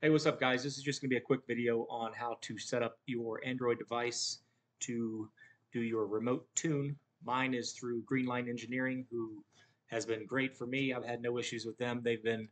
Hey, what's up guys? This is just going to be a quick video on how to set up your Android device to do your remote tune. Mine is through Greenline Engineering, who has been great for me. I've had no issues with them. They've been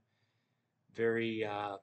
very uh,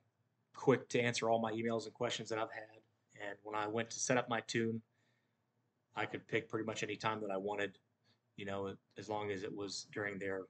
quick to answer all my emails and questions that I've had. And when I went to set up my tune, I could pick pretty much any time that I wanted, you know, as long as it was during their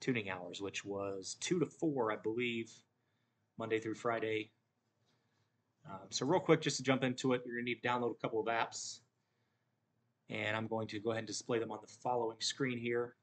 tuning hours, which was 2 to 4, I believe, Monday through Friday. Um, so real quick, just to jump into it, you're going to need to download a couple of apps. And I'm going to go ahead and display them on the following screen here.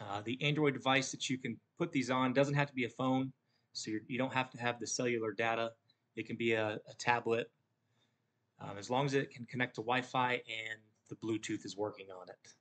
Uh, the Android device that you can put these on doesn't have to be a phone, so you're, you do not have to have the cellular data. It can be a, a tablet, um, as long as it can connect to Wi-Fi and the Bluetooth is working on it.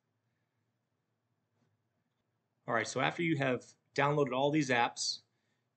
Alright, so after you have downloaded all these apps,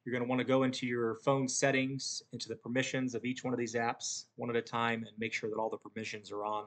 you're going to want to go into your phone settings, into the permissions of each one of these apps, one at a time, and make sure that all the permissions are on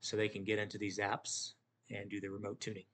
so they can get into these apps and do the remote tuning.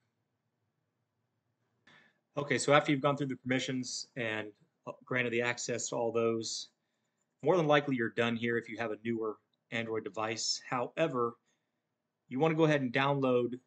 Okay, so after you've gone through the permissions and uh, granted the access to all those, more than likely you're done here if you have a newer Android device. However, you want to go ahead and download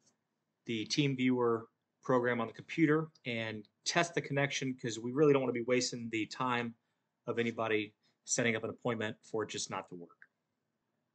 the TeamViewer program on the computer and test the connection because we really don't want to be wasting the time of anybody setting up an appointment for it just not to work.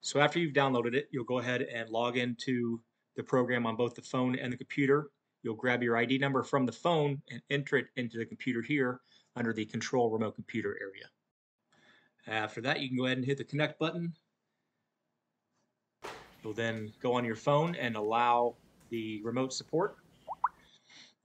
So after you've downloaded it, you'll go ahead and log into the program on both the phone and the computer You'll grab your ID number from the phone and enter it into the computer here under the control remote computer area. After that, you can go ahead and hit the connect button. You'll then go on your phone and allow the remote support.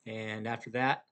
And after that,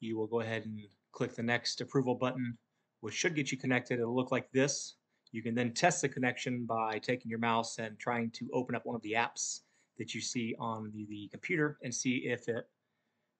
you will go ahead and click the next approval button, which should get you connected. It'll look like this. You can then test the connection by taking your mouse and trying to open up one of the apps that you see on the, the computer and see if it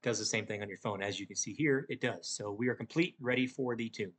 does the same thing on your phone. As you can see here, it does. So we are complete, ready for the tune.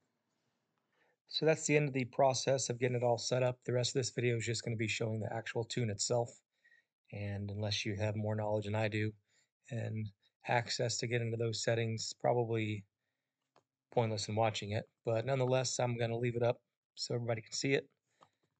So that's the end of the process of getting it all set up. The rest of this video is just going to be showing the actual tune itself. And unless you have more knowledge than I do and access to get into those settings, probably pointless in watching it. But nonetheless, I'm going to leave it up so everybody can see it.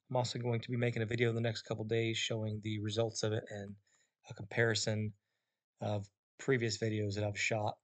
I'm also going to be making a video in the next couple days showing the results of it and a comparison of previous videos that I've shot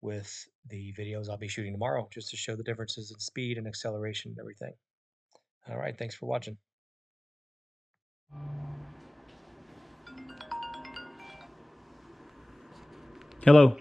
with the videos I'll be shooting tomorrow just to show the differences in speed and acceleration and everything. All right, thanks for watching. Hello.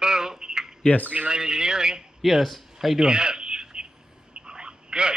Hello. Yes. Greenline Engineering. Yes. How you doing? Yes. Good.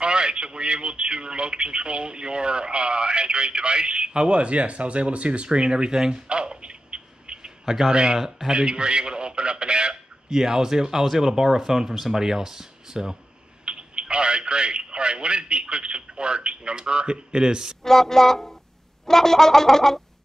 All right, so were you able to remote control your uh, Android device? I was. Yes, I was able to see the screen and everything. Oh. I got a. Uh, had and to, you were able to open up an app. Yeah, I was able. I was able to borrow a phone from somebody else. So. All right, great. All right, what is the quick support number? it, it is.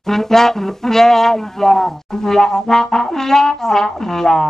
Bunda iya iya iya iya iya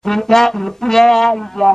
Bunda iya iya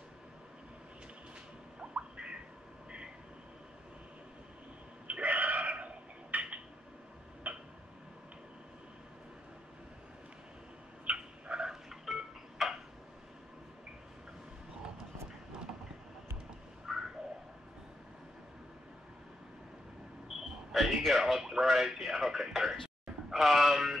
Yeah, okay, great. Um,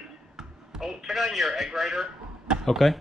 oh, turn on your EggRider. Okay.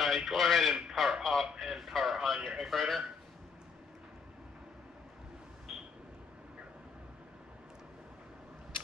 Uh, go ahead and power off and power on your EggRider.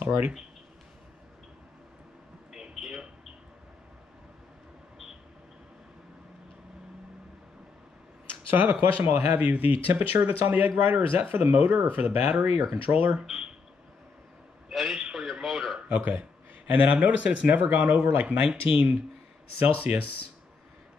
Alrighty. Thank you. So I have a question while I have you. The temperature that's on the EggRider, is that for the motor or for the battery or controller? That is for your motor. Okay. And then I've noticed that it's never gone over like 19 Celsius,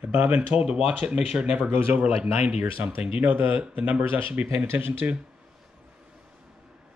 but I've been told to watch it and make sure it never goes over like 90 or something. Do you know the, the numbers I should be paying attention to?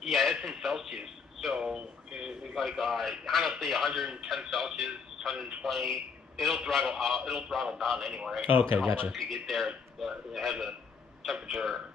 Yeah, it's in Celsius. So, uh, like, uh, honestly, 110 Celsius, 120, it'll throttle out, it'll throttle down anyway. Okay, Uh, gotcha. Once you get there, it has a temperature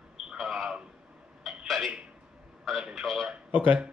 um, setting on the controller. Okay.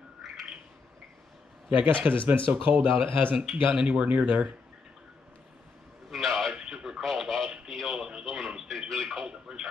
Yeah, I guess because it's been so cold out, it hasn't gotten anywhere near there. No, it's super cold. All steel and aluminum stays really cold in winter.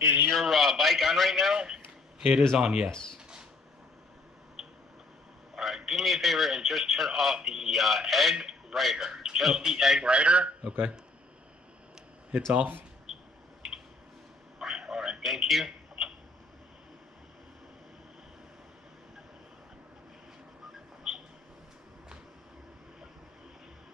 Is your uh, bike on right now? It is on, yes. All right, do me a favor and just turn off the uh, egg writer. Just the EggRider. Okay. It's off. All right, thank you.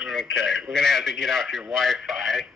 Okay, we're gonna have to get off your Wi-Fi.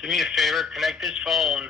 Do me a favor, connect this phone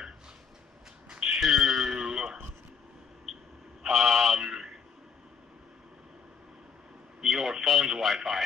to um, your phone's Wi-Fi.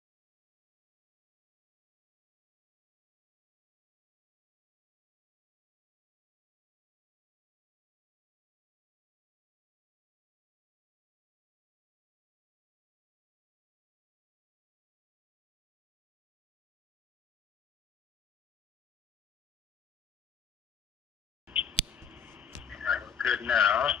Now.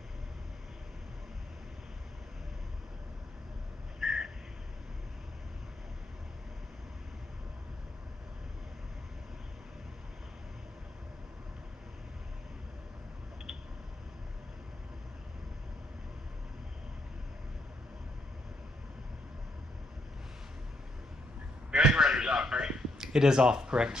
Your inverter's off, right? It is off, correct?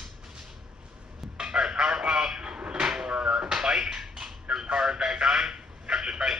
All right, power off for bike and power back on after five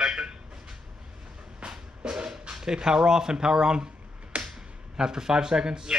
seconds. Okay, power off and power on after five seconds. Yeah,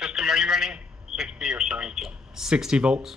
system are you running? 6B or 72? 60 volts.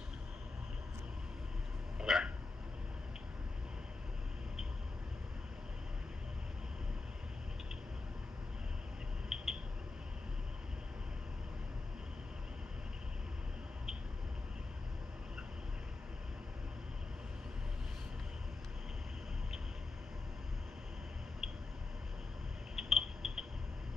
Okay.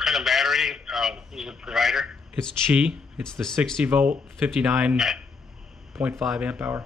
What kind of battery uh, is the provider? It's Chi. It's the 60 volt, 59.5 amp hour.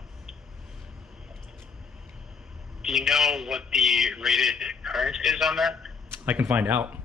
Do you know what the rated current is on that? I can find out.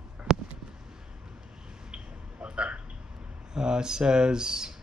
Okay. Uh, it says,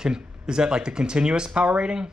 con- is that like the continuous power rating?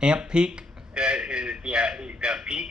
Amp peak? That is, yeah, the peak.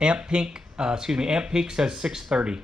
Amp peak, uh, excuse me, amp peak says 630.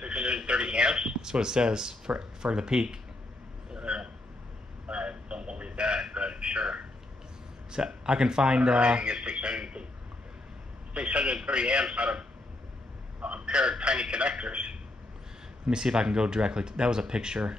630 amps. That's what it says for, for the peak. Uh, I don't believe that, but sure. So I can find, uh, I can get 600, 630 amps out of a pair of tiny connectors. let me see if I can go directly. That was a picture.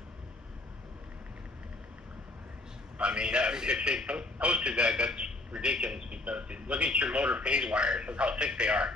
I mean, uh, if they posted that, that's ridiculous because look at your motor phase wires. Look how thick they are.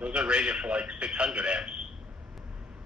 Those are rated for like 600 amps.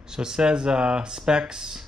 So it says uh, specs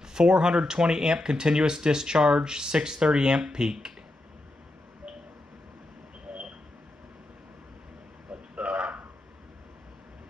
420 amp continuous discharge, 630 amp peak. Uh, That's uh,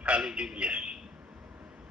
highly dubious.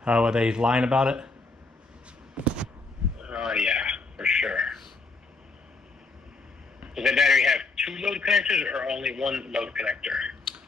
Oh, are they lying about it? Oh yeah, for sure. Does that battery have two load connectors or only one load connector?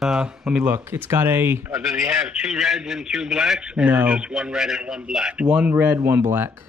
Uh, let me look. It's got a Uh, does he have two reds and two blacks, or No. just one red and one black? one red, one black.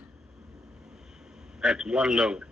That's one load.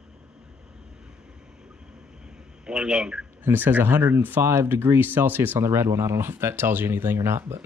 One load. And it says 105 degrees Celsius on the red one. I don't know if that tells you anything or not, but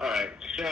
All right. So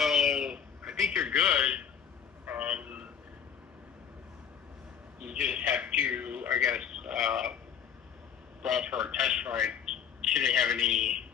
for a test ride. Shouldn't have any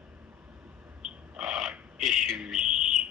uh, issues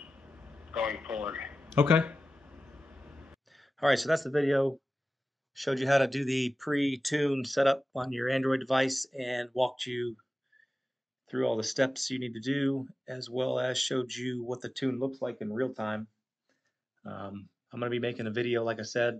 going forward. Okay. All right, so that's the video. Showed you how to do the pre-tune setup on your Android device and walked you through all the steps you need to do, as well as showed you what the tune looks like in real time. Um, I'm going to be making a video, like I said,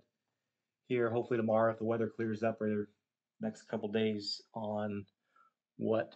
here hopefully tomorrow if the weather clears up or the next couple days on what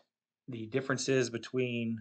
the difference is between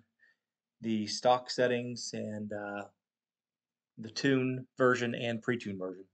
the stock settings and uh, the tune version and pre-tune version.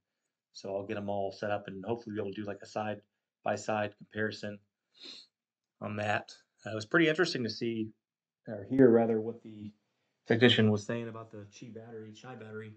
So I'll get them all set up and hopefully be able to do like a side by side comparison on that. Uh, it was pretty interesting to see or hear rather what the technician was saying about the Chi battery, Chi battery,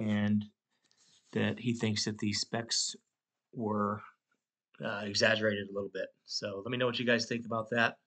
and that he thinks that the specs were uh, exaggerated a little bit. So let me know what you guys think about that.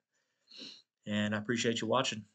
And I appreciate you watching.